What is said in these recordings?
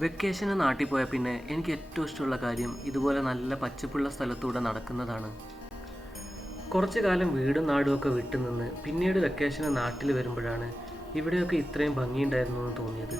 വെക്കേഷന് നാട്ടിൽ പോയ പിന്നെ എനിക്ക് ഏറ്റവും ഇഷ്ടമുള്ള കാര്യം ഇതുപോലെ നല്ല പച്ചപ്പുള്ള സ്ഥലത്തൂടെ നടക്കുന്നതാണ്. കുറച്ച് കാലം വീടും നാടും ഒക്കെ വിട്ടു നിന്ന് പിന്നീട് വെക്കേഷന് നാട്ടിൽ വരുമ്പോഴാണ് ഇവിടെയൊക്കെ ഇത്രയും ഭംഗിയുണ്ടായിരുന്നു എന്ന് തോന്നിയത്.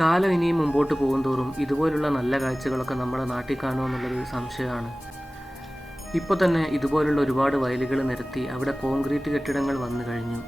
കാലം ഇനിയും മുമ്പോട്ട് പോകും തോറും ഇതുപോലുള്ള നല്ല കാഴ്ചകളൊക്കെ നമ്മുടെ നാട്ടിൽ കാണുമെന്നുള്ളൊരു സംശയമാണ്. ഇപ്പോൾ തന്നെ ഇതുപോലുള്ള ഒരുപാട് വയലുകൾ നിരത്തി അവിടെ കോൺക്രീറ്റ് കെട്ടിടങ്ങൾ വന്നു കഴിഞ്ഞു.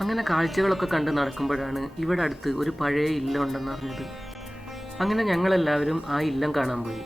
അങ്ങനെ കാഴ്ചകളൊക്കെ കണ്ട് നടക്കുമ്പോഴാണ് ഇവിടെ അടുത്ത് ഒരു പഴയ ഇല്ലുണ്ടെന്ന് അറിഞ്ഞത്. അങ്ങനെ ഞങ്ങളെല്ലാവരും ആ ഇല്ലം കാണാൻ പോയി.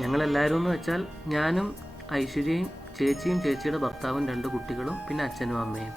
ഞങ്ങളെല്ലാവരും എന്ന് വെച്ചാൽ ഞാനും ഐശ്വര്യയും ചേച്ചിയും ചേച്ചിയുടെ ഭർത്താവും രണ്ട് കുട്ടികളും പിന്നെ അച്ഛനും അമ്മയും.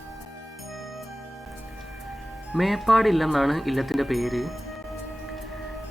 മേപ്പാട് ഇല്ലെന്നാണ് ഇല്ലത്തിന്റെ പേര്.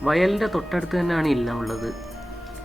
വയലിന്റെ തൊട്ടടുത്ത് തന്നെയാണ് ഇല്ലം ഉള്ളത്.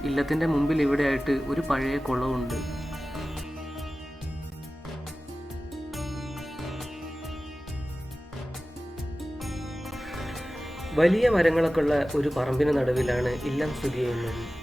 ഇല്ലത്തിന്റെ മുമ്പിൽ ഇവിടെയായിട്ട് ഒരു പഴയ കുളമുണ്ട്. വലിയ മരങ്ങളൊക്കെ ഉള്ള ഒരു പറമ്പിന് നടുവിലാണ് ഇല്ലം സ്ഥിതി ചെയ്യുന്നത്.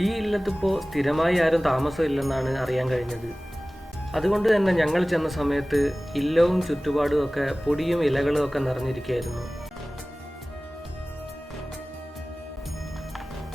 ഈ ഇല്ലത്തിപ്പോൾ സ്ഥിരമായി ആരും താമസമില്ലെന്നാണ് അറിയാൻ കഴിഞ്ഞത്. അതുകൊണ്ട് തന്നെ ഞങ്ങൾ ചെന്ന സമയത്ത് ഇല്ലവും ചുറ്റുപാടും ഒക്കെ പൊടിയും ഇലകളും ഒക്കെ നിറഞ്ഞിരിക്കുകയായിരുന്നു.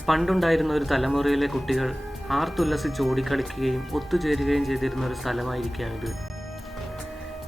പണ്ടുണ്ടായിരുന്ന ഒരു തലമുറയിലെ കുട്ടികൾ ആർത്തുല്ലസിച്ച് ഓടിക്കളിക്കുകയും ഒത്തുചേരുകയും ചെയ്തിരുന്ന ഒരു സ്ഥലമായിരിക്കുകയാണിത്.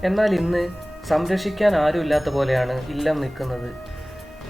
എന്നാൽ ഇന്ന് സംരക്ഷിക്കാൻ ആരുമില്ലാത്ത പോലെയാണ് ഇല്ലം നിൽക്കുന്നത്.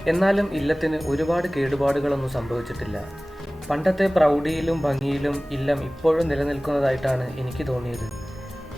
എന്നാലും ഇല്ലത്തിന് ഒരുപാട് കേടുപാടുകളൊന്നും സംഭവിച്ചിട്ടില്ല. പണ്ടത്തെ പ്രൗഢിയിലും ഭംഗിയിലും ഇല്ലം ഇപ്പോഴും നിലനിൽക്കുന്നതായിട്ടാണ് എനിക്ക് തോന്നിയത്.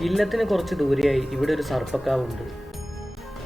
ഇല്ലത്തിന് കുറച്ച് ദൂരെയായി ഇവിടെ ഒരു സർപ്പക്കാവുണ്ട്.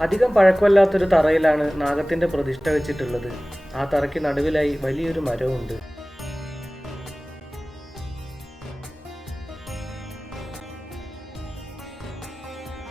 അധികം പഴക്കമല്ലാത്തൊരു തറയിലാണ് നാഗത്തിന്റെ പ്രതിഷ്ഠ വെച്ചിട്ടുള്ളത്. ആ തറയ്ക്ക് നടുവിലായി വലിയൊരു മരവുമുണ്ട്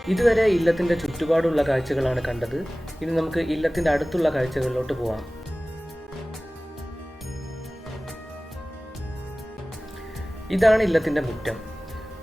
ഇതുവരെ ഇല്ലത്തിന്റെ ചുറ്റുപാടുള്ള കാഴ്ചകളാണ് കണ്ടത്. ഇനി നമുക്ക് ഇല്ലത്തിന്റെ അടുത്തുള്ള കാഴ്ചകളിലോട്ട് പോവാം. ഇതാണ് ഇല്ലത്തിന്റെ മുറ്റം.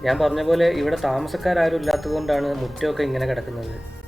ഞാൻ പറഞ്ഞ പോലെ ഇവിടെ താമസക്കാരും ഇല്ലാത്തതുകൊണ്ടാണ് മുറ്റമൊക്കെ ഇങ്ങനെ കിടക്കുന്നത്.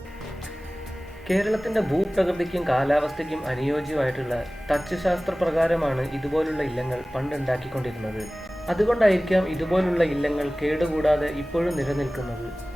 കേരളത്തിന്റെ ഭൂപ്രകൃതിക്കും കാലാവസ്ഥയ്ക്കും അനുയോജ്യമായിട്ടുള്ള തച്ചുശാസ്ത്ര പ്രകാരമാണ് ഇതുപോലുള്ള ഇല്ലങ്ങൾ പണ്ടുണ്ടാക്കിക്കൊണ്ടിരുന്നത്. അതുകൊണ്ടായിരിക്കാം ഇതുപോലുള്ള ഇല്ലങ്ങൾ കേടുകൂടാതെ ഇപ്പോഴും നിലനിൽക്കുന്നത്.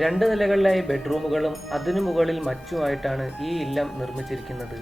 രണ്ട് നിലകളിലായി ബെഡ്റൂമുകളും അതിനു മുകളിൽ മച്ചുമായിട്ടാണ് ഈ ഇല്ലം നിർമ്മിച്ചിരിക്കുന്നത്.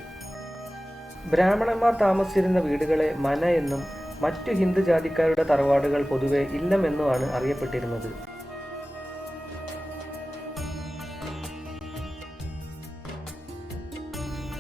ബ്രാഹ്മണന്മാർ താമസിച്ചിരുന്ന വീടുകളെ മന എന്നും മറ്റു ഹിന്ദു ജാതിക്കാരുടെ തറവാടുകൾ പൊതുവെ ഇല്ലം എന്നുമാണ് അറിയപ്പെട്ടിരുന്നത്.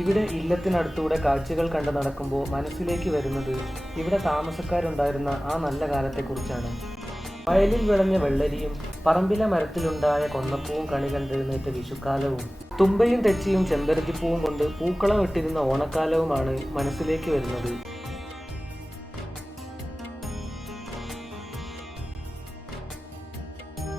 ഇവിടെ ഇല്ലത്തിനടുത്തൂടെ കാഴ്ചകൾ കണ്ട് നടക്കുമ്പോൾ മനസ്സിലേക്ക് വരുന്നത് ഇവിടെ താമസക്കാരുണ്ടായിരുന്ന ആ നല്ല കാലത്തെക്കുറിച്ചാണ്. വയലിൽ വിളഞ്ഞ വെള്ളരിയും പറമ്പിലെ മരത്തിലുണ്ടായ കൊന്നപ്പൂവും കണി കണ്ടെഴുന്നേറ്റ വിഷുക്കാലവും തുമ്പയും തെച്ചിയും ചെമ്പരത്തിപ്പൂവും കൊണ്ട് പൂക്കളം ഇട്ടിരുന്ന ഓണക്കാലവുമാണ് മനസ്സിലേക്ക് വരുന്നത്.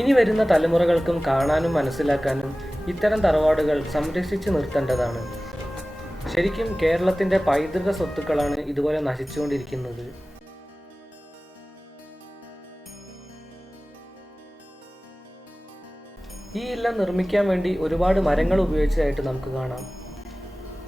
ഇനി വരുന്ന തലമുറകൾക്കും കാണാനും മനസ്സിലാക്കാനും ഇത്തരം തറവാടുകൾ സംരക്ഷിച്ചു നിർത്തേണ്ടതാണ്. ശരിക്കും കേരളത്തിന്റെ പൈതൃക സ്വത്തുക്കളാണ് ഇതുപോലെ നശിച്ചുകൊണ്ടിരിക്കുന്നത്. ഈ ഇല്ലം നിർമ്മിക്കാൻ വേണ്ടി ഒരുപാട് മരങ്ങൾ ഉപയോഗിച്ചതായിട്ട് നമുക്ക് കാണാം.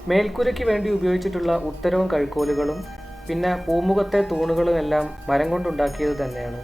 മേൽക്കൂരയ്ക്ക് വേണ്ടി ഉപയോഗിച്ചിട്ടുള്ള ഉത്തരവും കഴുക്കോലുകളും പിന്നെ പൂമുഖത്തെ തൂണുകളും എല്ലാം മരം കൊണ്ടുണ്ടാക്കിയത് തന്നെയാണ്.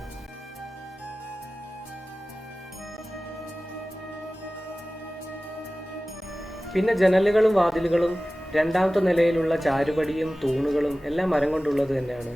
പിന്നെ ജനലുകളും വാതിലുകളും രണ്ടാമത്തെ നിലയിലുള്ള ചാരുപടിയും തൂണുകളും എല്ലാം മരം കൊണ്ടുള്ളത് തന്നെയാണ്.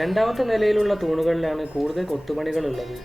രണ്ടാമത്തെ നിലയിലുള്ള തൂണുകളിലാണ് കൂടുതൽ കൊത്തുപണികൾ ഉള്ളത്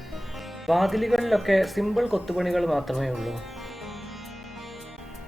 വാതിലുകളിലൊക്കെ സിമ്പിൾ കൊത്തുപണികൾ മാത്രമേ ഉള്ളൂ.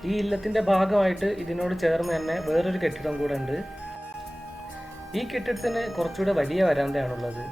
ഈ ഇല്ലത്തിന്റെ ഭാഗമായിട്ട് ഇതിനോട് ചേർന്ന് തന്നെ വേറൊരു കെട്ടിടം കൂടെ ഉണ്ട്. ഈ കെട്ടിടത്തിന് കുറച്ചുകൂടെ വലിയ വരാന്തയാണുള്ളത്.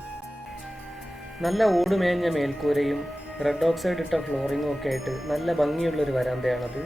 നല്ല ഓടുമേഞ്ഞ മേൽക്കൂരയും റെഡ് ഓക്സൈഡ് ഇട്ട ഫ്ലോറിങ്ങും ഒക്കെ ആയിട്ട് നല്ല ഭംഗിയുള്ളൊരു വരാന്തയാണത്.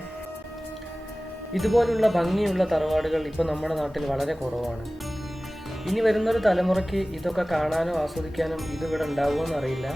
ഇതുപോലുള്ള ഭംഗിയുള്ള തറവാടുകൾ ഇപ്പോൾ നമ്മുടെ നാട്ടിൽ വളരെ കുറവാണ്. ഇനി വരുന്നൊരു തലമുറയ്ക്ക് ഇതൊക്കെ കാണാനും ആസ്വദിക്കാനും ഇതിവിടെ ഉണ്ടാവുമോ അറിയില്ല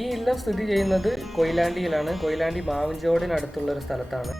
ഈ ഇല്ലം സ്ഥിതി ചെയ്യുന്നത് കൊയിലാണ്ടിയിലാണ്. കൊയിലാണ്ടി മാവിഞ്ചോടിനടുത്തുള്ള ഒരു സ്ഥലത്താണ്.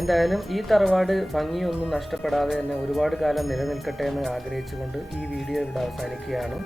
എന്തായാലും ഈ തറവാട് ഭംഗിയൊന്നും നഷ്ടപ്പെടാതെ തന്നെ ഒരുപാട് കാലം നിലനിൽക്കട്ടെ എന്ന് ആഗ്രഹിച്ചുകൊണ്ട് ഈ വീഡിയോ ഇവിടെ അവസാനിക്കുകയാണ്.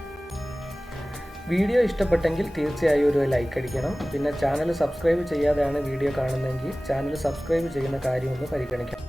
വീഡിയോ ഇഷ്ടപ്പെട്ടെങ്കിൽ തീർച്ചയായും ഒരു ലൈക്ക് അടിക്കണം. പിന്നെ ചാനൽ സബ്സ്ക്രൈബ് ചെയ്യാതെയാണ് വീഡിയോ കാണുന്നതെങ്കിൽ ചാനൽ സബ്സ്ക്രൈബ് ചെയ്യുന്ന കാര്യം ഒന്ന് പരിഗണിക്കണം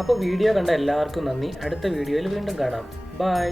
അപ്പോൾ വീഡിയോ കണ്ട എല്ലാവർക്കും നന്ദി. അടുത്ത വീഡിയോയിൽ വീണ്ടും കാണാം. ബൈ